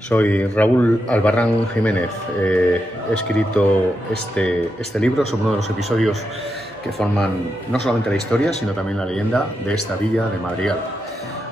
Soy Raúl Albarrán Jiménez. Eh, he escrito este, este libro sobre uno de los episodios que forman no solamente la historia, sino también la leyenda de esta villa de Madrigal.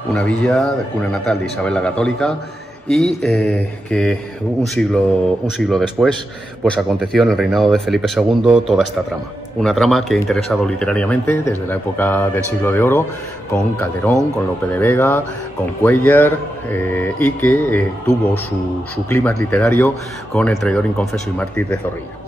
Una villa de cuna natal de Isabel la Católica y eh, que un siglo, un siglo después pues aconteció en el reinado de Felipe II toda esta trama. Una trama que ha interesado literariamente desde la época del siglo de oro con Calderón, con Lope de Vega, con Cuellar eh, y que eh, tuvo su, su clima literario con El traidor inconfeso y mártir de Zorrilla.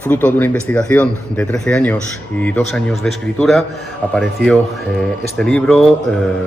Fruto de una investigación de 13 años y dos años de escritura, apareció este libro,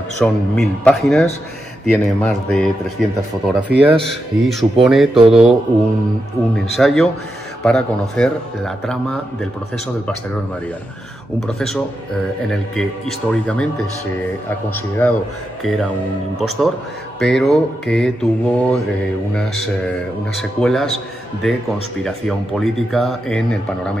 son mil páginas, tiene más de 300 fotografías y supone todo un, ensayo para conocer la trama del proceso del pastelero de Madrigal. Un proceso eh, en el que históricamente se ha considerado que era un impostor, pero que tuvo eh, eh, unas secuelas de conspiración política en el panorama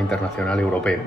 internacional europeo.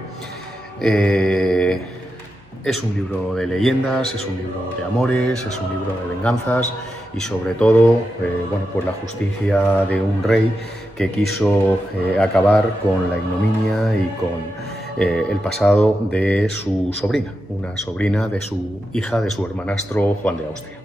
Es un libro de leyendas, es un libro de amores, es un libro de venganzas y sobre todo, eh, bueno, pues la justicia de un rey que quiso eh, acabar con la ignominia y con eh, el pasado de su sobrina, una sobrina de su hija, de su hermanastro Juan de Austria.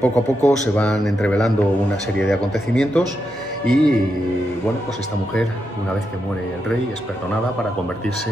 Poco a poco se van entrevelando una serie de acontecimientos y bueno, pues esta mujer, una vez que muere el rey, es perdonada para convertirse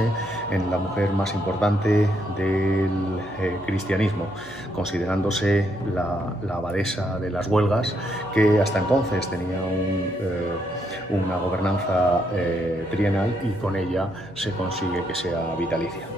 en la mujer más importante del eh, cristianismo, considerándose la, abadesa de las huelgas, que hasta entonces tenía eh, una gobernanza eh, trienal y con ella se consigue que sea vitalicia.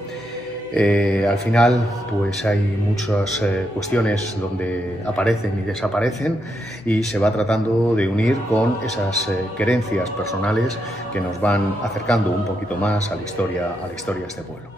Eh, al final, pues hay muchas eh, cuestiones donde aparecen y desaparecen y se va tratando de unir con esas eh, querencias personales que nos van acercando un poquito más a la historia, a la historia de este pueblo.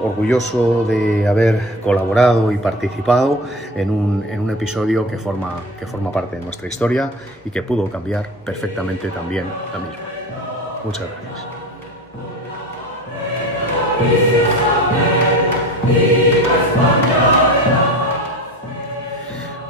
orgulloso de haber colaborado y participado en un, episodio que forma, que forma parte de nuestra historia y que pudo cambiar perfectamente también la misma. Muchas gracias.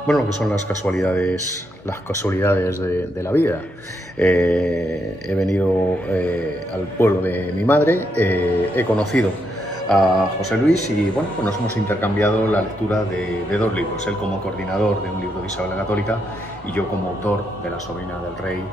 Bueno, lo que son las casualidades, las casualidades de, la vida. Eh, he venido eh, al pueblo de mi madre, eh, he conocido a José Luis y bueno, pues nos hemos intercambiado la lectura de, dos libros, él como coordinador de un libro de Isabel la Católica y yo como autor de La sobrina del rey,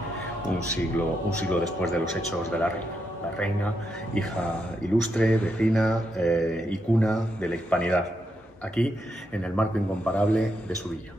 un siglo, un siglo después de los hechos de la reina reina, hija ilustre, vecina eh, y cuna de la hispanidad, aquí en el marco incomparable de su villa.